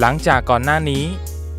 หลังจากก่อนหน้านี้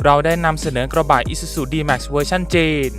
เราได้นำเสนอกระบะ Isuzu D-Max เวอร์ชันจีน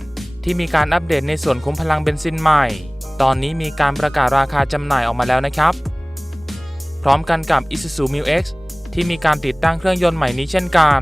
ที่มีการอัปเดตในส่วนคุ้มพลังเบนซินใหม่ ตอนนี้มีการประกาศราคาจำหน่ายออกมาแล้วนะครับ พร้อมกันกับ Isuzu Mu X ที่มีการติดตั้งเครื่องยนต์ใหม่นี้เช่นกัน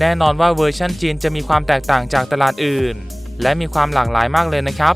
แน่นอนว่าเวอร์ชันจีนจะมีความแตกต่างจากตลาดอื่น และมีความหลากหลายมากเลยนะครับ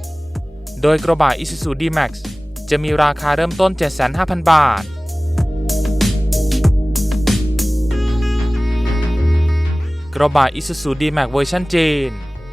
โดยกระบะ Isuzu D-Max จะมีราคาเริ่มต้น 75,000 บาท กระบะ Isuzu D-Max เวอร์ชันจีน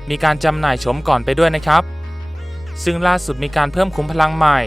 มีการจำหน่ายโฉมก่อนไปด้วยนะครับ ซึ่งล่าสุดมีการเพิ่มขุมพลังใหม่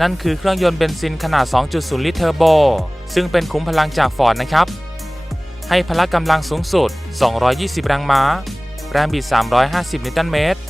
นั่นคือเครื่องยนต์เบนซินขนาด 2.0 ลิตรเทอร์โบ ซึ่งเป็นขุมพลังจากฟอร์ดนะครับ ให้พละกำลังสูงสุด 220 แรงม้า แรงบิด 350 นิวตันเมตร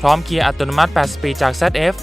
พร้อมเกียร์อัตโนมัติ 8 สปีดจาก ZF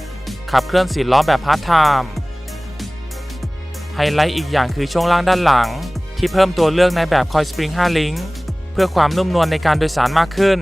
ขับเคลื่อน4ล้อแบบพาร์ทไทม์ ไฮไลท์อีกอย่างคือช่วงล่างด้านหลังที่เพิ่มตัวเลือกในแบบคอยสปริง5ลิงก์ เพื่อความนุ่มนวลในการโดยสารมากขึ้น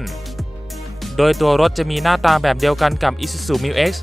โดยตัวรถจะมีหน้าตาแบบเดียวกันกับ Isuzu Mu X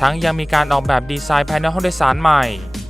ทั้งยังมีการออกแบบดีไซน์ภายในห้องโดยสารใหม่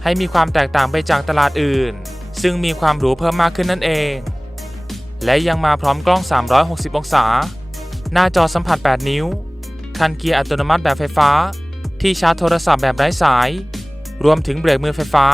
ให้มีความแตกต่างไปจากตลาดอื่น ซึ่งมีความหรูเพิ่มมากขึ้นนั่นเอง และยังมาพร้อมกล้อง 360 องศา หน้าจอสัมผัส 8 นิ้ว คันเกียร์อัตโนมัติแบบไฟฟ้า ที่ชาร์จโทรศัพท์แบบไร้สาย รวมถึงเบรกมือไฟฟ้า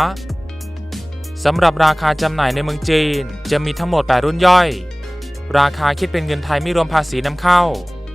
สำหรับราคาจำหน่ายในเมืองจีน จะมีทั้งหมด 8 รุ่นย่อย ราคาคิดเป็นเงินไทยไม่รวมภาษีนำเข้า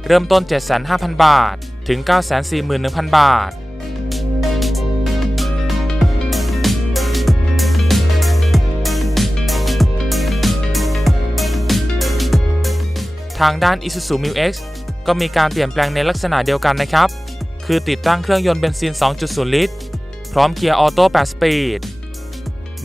เริ่มต้น 75,000บาท ถึง 941,000 บาท ทางด้าน Isuzu Mu X ก็มีการเปลี่ยนแปลงในลักษณะเดียวกันนะครับ คือติดตั้งเครื่องยนต์เบนซิน 2.0 ลิตร พร้อมเกียร์ออโต้ 8 สปีด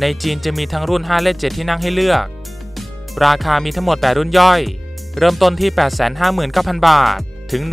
ในจีนจะมีทั้งรุ่น 5 และ 7 ที่นั่งให้เลือก ราคามีทั้งหมด 8 รุ่นย่อย เริ่มต้นที่ 859,000 บาท ถึง 1 1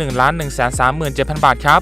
3 7 0 0 0 บาทครับ